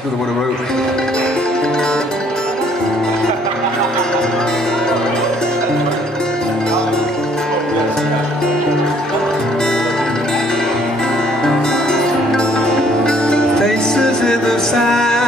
That's another one I wrote. Faces in the sand,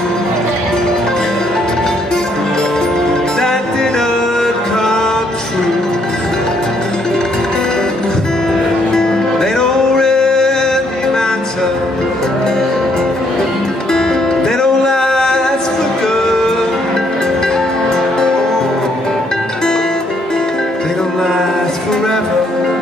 forever.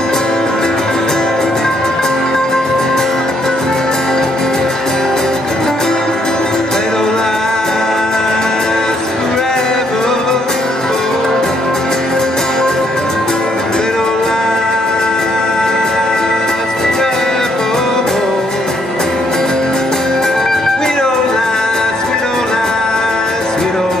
hero